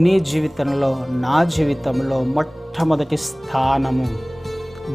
నీ జీవితంలో నా జీవితంలో మొట్టమొదటి స్థానము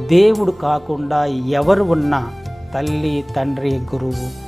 దేవుడు కాకుండా ఎవరు ఉన్నా తల్లి తండ్రి గురువు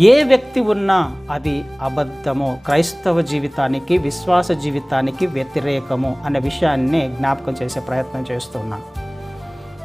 ఏ వ్యక్తి ఉన్నా అది అబద్ధము క్రైస్తవ జీవితానికి విశ్వాస జీవితానికి వ్యతిరేకము అనే విషయాన్ని జ్ఞాపకం చేసే ప్రయత్నం చేస్తున్నాను.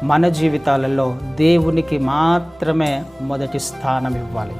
మన జీవితాలలో దేవునికి మాత్రమే మొదటి స్థానం ఇవ్వాలి.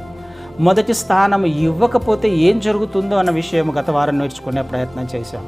మొదటి స్థానం ఇవ్వకపోతే ఏం జరుగుతుందో అన్న విషయం గత వారం నేర్చుకునే ప్రయత్నం చేశాం.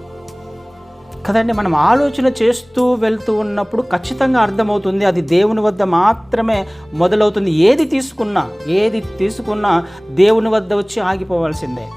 కదండి మనం ఆలోచన చేస్తూ వెళ్తూ ఉన్నప్పుడు ఖచ్చితంగా అర్థమవుతుంది అది దేవుని వద్ద మాత్రమే మొదలవుతుంది. ఏది తీసుకున్నా ఏది తీసుకున్నా దేవుని వద్ద వచ్చి ఆగిపోవాల్సిందే.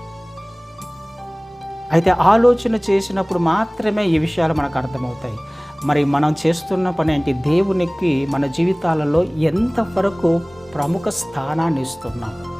అయితే ఆలోచన చేసినప్పుడు మాత్రమే ఈ విషయాలు మనకు అర్థమవుతాయి. మరి మనం చేస్తున్న పని ఏంటి? దేవునికి మన జీవితాలలో ఎంతవరకు ప్రముఖ స్థానాన్ని ఇస్తున్నాం?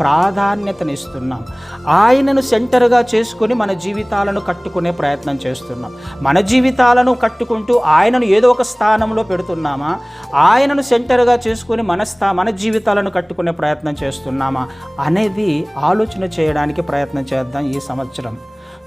ప్రాధాన్యతనిస్తున్నాం. ఆయనను సెంటర్గా చేసుకొని మన జీవితాలను కట్టుకునే ప్రయత్నం చేస్తున్నాం. మన జీవితాలను కట్టుకుంటూ ఆయనను ఏదో ఒక స్థానంలో పెడుతున్నామా? ఆయనను సెంటర్గా చేసుకుని మన స్థా మన జీవితాలను కట్టుకునే ప్రయత్నం చేస్తున్నామా? అనేది ఆలోచన చేయడానికి ప్రయత్నం చేద్దాం ఈ సంవత్సరం.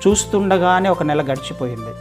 చూస్తుండగానే ఒక నెల గడిచిపోయింది.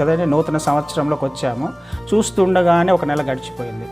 కదండి? నూతన సంవత్సరంలోకి వచ్చాము చూస్తుండగానే ఒక నెల గడిచిపోయింది.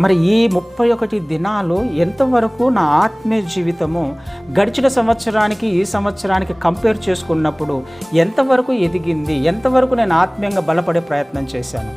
మరి ఈ ముప్పై ఒకటి దినాలు ఎంతవరకు నా ఆత్మీయ జీవితము గడిచిన సంవత్సరానికి ఈ సంవత్సరానికి కంపేర్ చేసుకున్నప్పుడు ఎంతవరకు ఎదిగింది ఎంతవరకు నేను ఆత్మీయంగా బలపడే ప్రయత్నం చేశాను?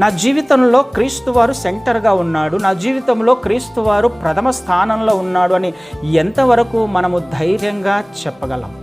నా జీవితంలో క్రీస్తు వారు సెంటర్గా ఉన్నాడు నా జీవితంలో క్రీస్తు వారు ప్రథమ స్థానంలో ఉన్నాడు అని ఎంతవరకు మనము ధైర్యంగా చెప్పగలం?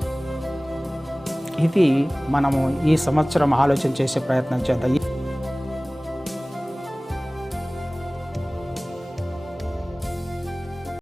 ఇది మనము ఈ సంవత్సరం ఆలోచన చేసే ప్రయత్నం చేద్దాం.